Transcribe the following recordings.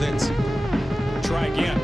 Try again.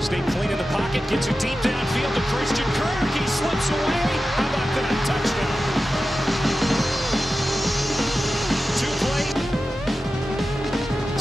Stay clean in the pocket, gets it deep downfield to Christian Kirk. He slips away. How about that? Touchdown. Two plays.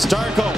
Starco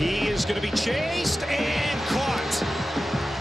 He is going to be chased and caught.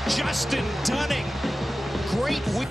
Justin Dunning. Great week.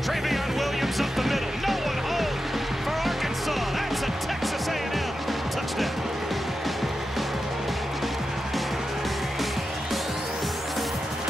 Trayveon Williams up the middle. No one home for Arkansas. That's a Texas A&M touchdown.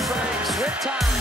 Franks with time.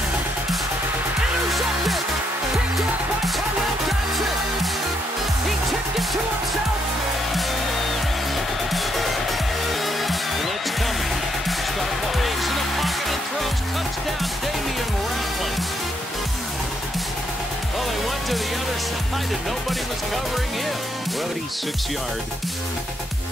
Intercepted. Picked up by Tyrel Dodson. He tipped it to himself. Touchdown, Damion Ratley. Well, they went to the other side and nobody was covering him. 36-yard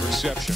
reception.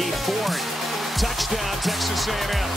Keith Ford, touchdown, Texas A&M.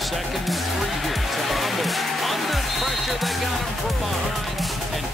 Second and three here. Under pressure. They got him from behind.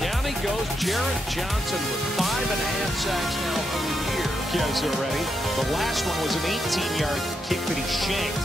Down he goes. Jared Johnson with five and a half sacks now for the year. Kids already. The last one was an 18-yard kick that he shanked.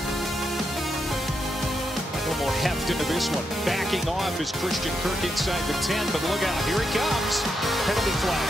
A little more heft into this one. Backing off is Christian Kirk inside the 10, but look out. Here he comes. Penalty flag.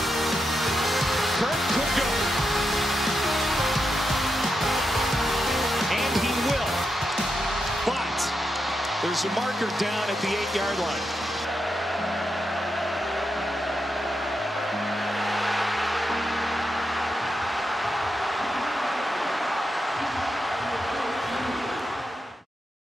Kirk could go. And he will. But there's a marker down at the eight-yard line.